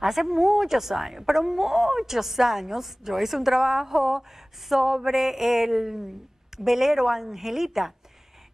Hace muchos años, pero muchos años, yo hice un trabajo sobre el velero Angelita,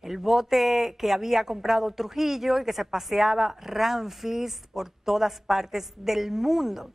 el bote que había comprado Trujillo y que se paseaba Ramfis por todas partes del mundo.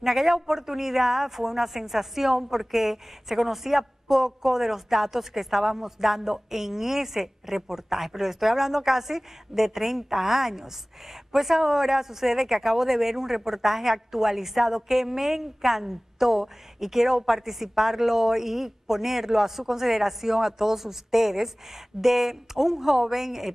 En aquella oportunidad fue una sensación porque se conocía poco de los datos que estábamos dando en ese reportaje, pero estoy hablando casi de 30 años. Pues ahora sucede que acabo de ver un reportaje actualizado que me encantó y quiero participarlo y ponerlo a su consideración a todos ustedes de un joven eh,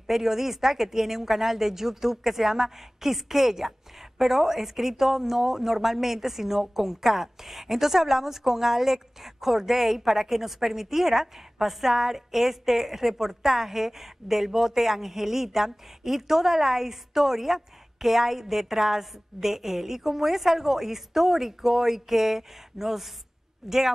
periodista que tiene un canal de YouTube que se llama Quisqueya pero escrito no normalmente, sino con K. Entonces hablamos con Alex Corday para que nos permitiera pasar este reportaje del bote Angelita y toda la historia que hay detrás de él. Y como es algo histórico y que nos llega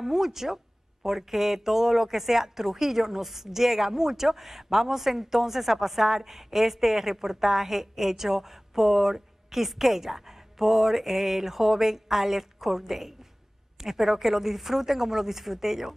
mucho, porque todo lo que sea Trujillo nos llega mucho, vamos entonces a pasar este reportaje hecho por Quisqueya por el joven Alex Corday. Espero que lo disfruten como lo disfruté yo.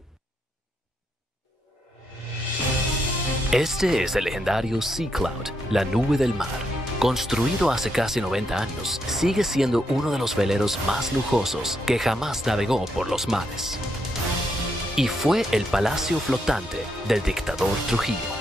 Este es el legendario Sea Cloud, la nube del mar. Construido hace casi 90 años, sigue siendo uno de los veleros más lujosos que jamás navegó por los mares. Y fue el palacio flotante del dictador Trujillo.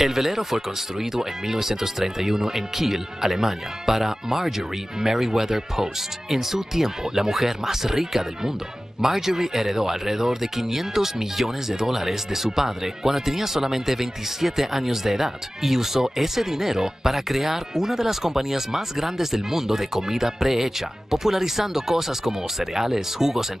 El velero fue construido en 1931 en Kiel, Alemania, para Marjorie Merriweather Post, en su tiempo la mujer más rica del mundo. Marjorie heredó alrededor de 500 millones de dólares de su padre cuando tenía solamente 27 años de edad y usó ese dinero para crear una de las compañías más grandes del mundo de comida prehecha, popularizando cosas como cereales, jugos en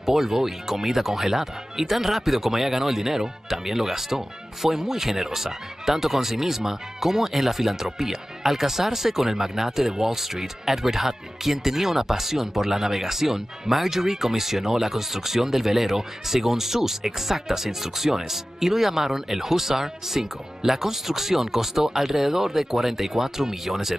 polvo y comida congelada. Y tan rápido como ella ganó el dinero, también lo gastó. Fue muy generosa, tanto con sí misma como en la filantropía. Al casarse con el magnate de Wall Street, Edward Hutton, quien tenía una pasión por la navegación, Marjorie comisionó la construcción del velero según sus exactas instrucciones y lo llamaron el Hussar 5. La construcción costó alrededor de 44 millones de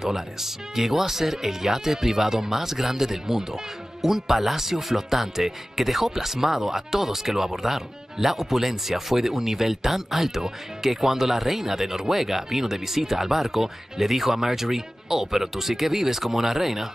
dólares. Llegó a ser el yate privado más grande del mundo, un palacio flotante que dejó plasmado a todos que lo abordaron. La opulencia fue de un nivel tan alto que cuando la reina de Noruega vino de visita al barco, le dijo a Marjorie, Oh, pero tú sí que vives como una reina.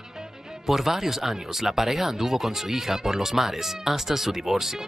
Por varios años la pareja anduvo con su hija por los mares hasta su divorcio.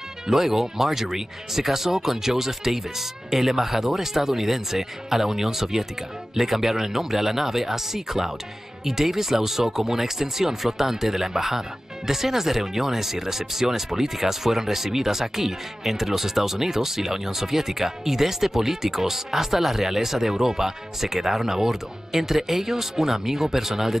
Luego, Marjorie se casó con Joseph Davis, el embajador estadounidense a la Unión Soviética. Le cambiaron el nombre a la nave a Sea Cloud y Davis la usó como una extensión flotante de la embajada. Decenas de reuniones y recepciones políticas fueron recibidas aquí entre los Estados Unidos y la Unión Soviética, y desde políticos hasta la realeza de Europa se quedaron a bordo. Entre ellos un amigo personal de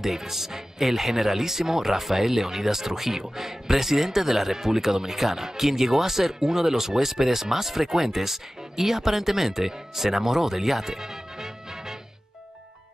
Davis, el generalísimo Rafael Leonidas Trujillo, presidente de la República Dominicana, quien llegó a ser uno de los huéspedes más frecuentes y aparentemente se enamoró del yate.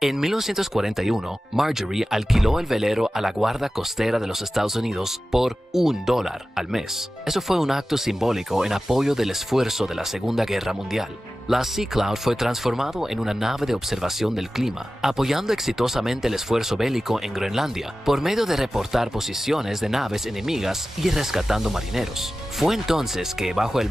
En 1941, Marjorie alquiló el velero a la Guardia Costera de los Estados Unidos por un dólar al mes. Eso fue un acto simbólico en apoyo del esfuerzo de la Segunda Guerra Mundial. La Sea Cloud fue transformado en una nave de observación del clima, apoyando exitosamente el esfuerzo bélico en Groenlandia por medio de reportar posiciones de naves enemigas y rescatando marineros. Fue entonces que, bajo el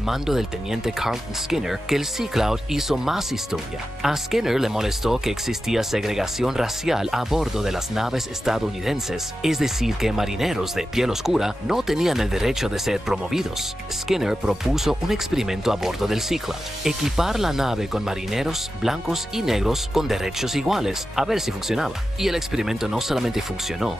mando del teniente Carlton Skinner, que el Sea Cloud hizo más historia. A Skinner le molestó que existía segregación racial a bordo de las naves estadounidenses, es decir, que marineros de piel oscura no tenían el derecho de ser promovidos. Skinner propuso un experimento a bordo del Sea Cloud, equipar la nave con marineros blancos y negros con derechos iguales, a ver si funcionaba. Y el experimento no solamente funcionó,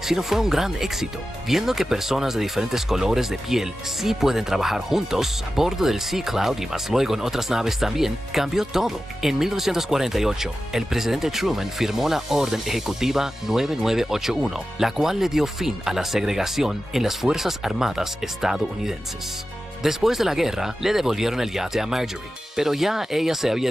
sino fue un gran éxito, viendo que personas de diferentes colores de piel sí pueden trabajar juntos a bordo del Sea Cloud y más luego en otras naves también, cambió todo. En 1948, el presidente Truman firmó la Orden Ejecutiva 9981, la cual le dio fin a la segregación en las Fuerzas Armadas estadounidenses. Después de la guerra, le devolvieron el yate a Marjorie, pero ya ella se había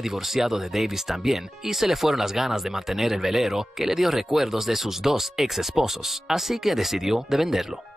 divorciado de Davis también, y se le fueron las ganas de mantener el velero que le dio recuerdos de sus dos ex esposos, así que decidió de venderlo.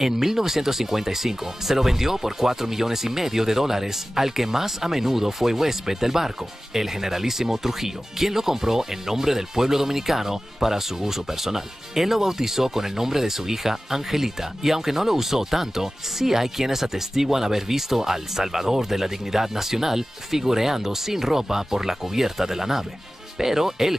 En 1955 se lo vendió por 4 millones y medio de dólares al que más a menudo fue huésped del barco, el generalísimo Trujillo, quien lo compró en nombre del pueblo dominicano para su uso personal. Él lo bautizó con el nombre de su hija Angelita y aunque no lo usó tanto, sí hay quienes atestiguan haber visto al Salvador de la dignidad nacional figureando sin ropa por la cubierta de la nave. Pero el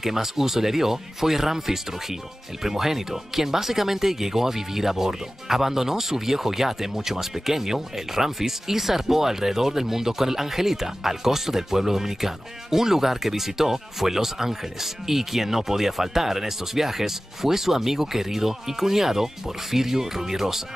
que más uso le dio fue Ramfis Trujillo, el primogénito, quien básicamente llegó a vivir a bordo. Abandonó su viejo yate mucho más pequeño, el Ramfis, y zarpó alrededor del mundo con el Angelita, al costo del pueblo dominicano. Un lugar que visitó fue Los Ángeles, y quien no podía faltar en estos viajes fue su amigo querido y cuñado Porfirio Rubirosa.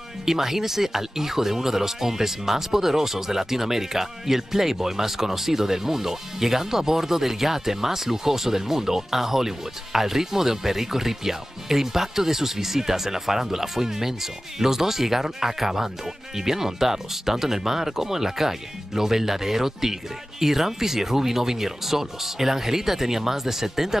Imagínese al hijo de uno de los hombres más poderosos de Latinoamérica y el playboy más conocido del mundo, llegando a bordo del yate más lujoso del mundo a Hollywood, al ritmo de un perico ripiao. El impacto de sus visitas en la farándula fue inmenso. Los dos llegaron acabando y bien montados, tanto en el mar como en la calle. Lo verdadero tigre. Y Ramfis y Ruby no vinieron solos. El Angelita tenía más de 70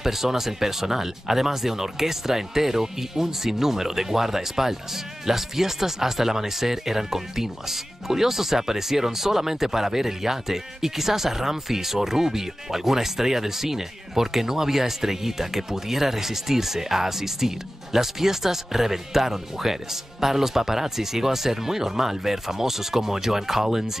personas en personal, además de una orquesta entero y un sinnúmero de guardaespaldas. Las fiestas hasta el amanecer eran continuas. Curiosos se aparecieron solamente para ver el yate y quizás a Ramfis o Ruby o alguna estrella del cine, porque no había estrellita que pudiera resistirse a asistir. Las fiestas reventaron de mujeres. Para los paparazzis llegó a ser muy normal ver famosos como Joan Collins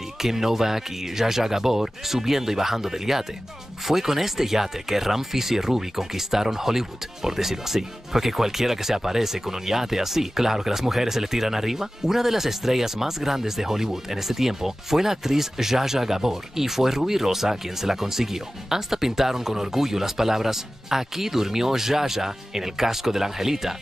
y Kim Novak y Jaja Gabor subiendo y bajando del yate. Fue con este yate que Ramfis y Ruby conquistaron Hollywood, por decirlo así. Porque cualquiera que se aparece con un yate así, claro que las mujeres se le tiran arriba. Una de las estrellas más grandes de Hollywood en este tiempo fue la actriz Jaja Gabor y fue Ruby Rosa quien se la consiguió. Hasta pintaron con orgullo las palabras Aquí durmió Jaja en el casco de la Angelita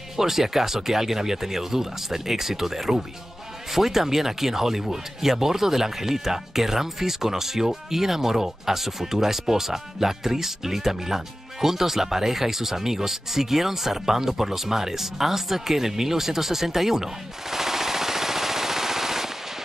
por si acaso que alguien había tenido dudas del éxito de Ruby. Fue también aquí en Hollywood y a bordo de la Angelita que Ramfis conoció y enamoró a su futura esposa, la actriz Lita Milan. Juntos la pareja y sus amigos siguieron zarpando por los mares hasta que en el 1961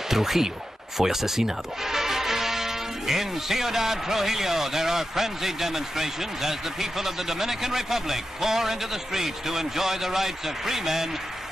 Trujillo fue asesinado. In Ciudad Trujillo, there are frenzied demonstrations as the people of the Dominican Republic pour into the streets to enjoy the rights of free men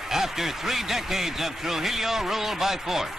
after three decades of Trujillo rule by force.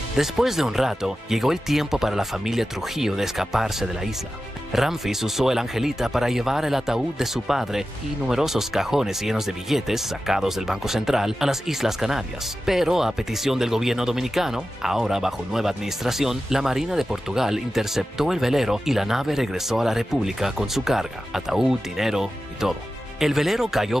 Después de un rato, llegó el tiempo para la familia Trujillo de escaparse de la isla. Ramfis usó el Angelita para llevar el ataúd de su padre y numerosos cajones llenos de billetes sacados del Banco Central a las Islas Canarias. Pero a petición del gobierno dominicano, ahora bajo nueva administración, la Marina de Portugal interceptó el velero y la nave regresó a la República con su carga, ataúd, dinero y todo. El velero cayó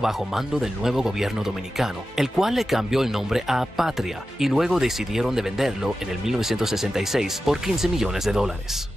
bajo mando del nuevo gobierno dominicano, el cual le cambió el nombre a Patria y luego decidieron de venderlo en el 1966 por 15 millones de dólares.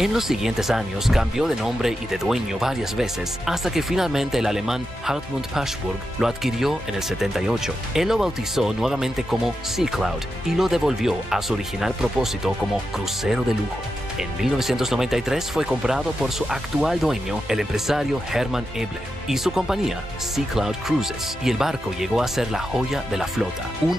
En los siguientes años cambió de nombre y de dueño varias veces hasta que finalmente el alemán Hartmut Paschburg lo adquirió en el 78. Él lo bautizó nuevamente como Sea Cloud y lo devolvió a su original propósito como crucero de lujo. En 1993 fue comprado por su actual dueño, el empresario Hermann Eble, y su compañía, Sea Cloud Cruises, y el barco llegó a ser la joya de la flota, un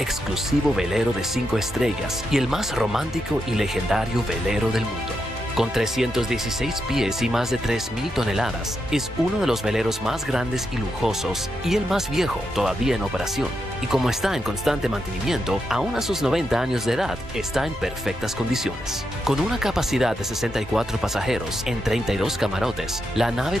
exclusivo velero de cinco estrellas y el más romántico y legendario velero del mundo. Con 316 pies y más de 3.000 toneladas, es uno de los veleros más grandes y lujosos y el más viejo todavía en operación. Y como está en constante mantenimiento, aún a sus 90 años de edad, está en perfectas condiciones. Con una capacidad de 64 pasajeros en 32 camarotes, la nave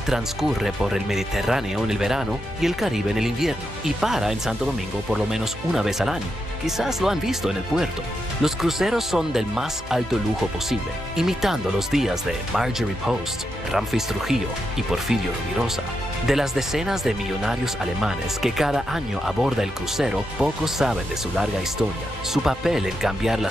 transcurre por el Mediterráneo en el verano y el Caribe en el invierno, y para en Santo Domingo por lo menos una vez al año. Quizás lo han visto en el puerto. Los cruceros son del más alto lujo posible, imitando los días de Marjorie Post, Ramfis Trujillo y Porfirio Rubirosa. De las decenas de millonarios alemanes que cada año aborda el crucero, pocos saben de su larga historia, su papel en cambiar la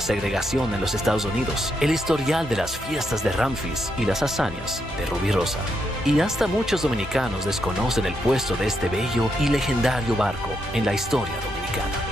segregación en los Estados Unidos, el historial de las fiestas de Ramfis y las hazañas de Rubirosa. Y hasta muchos dominicanos desconocen el puesto de este bello y legendario barco en la historia dominicana.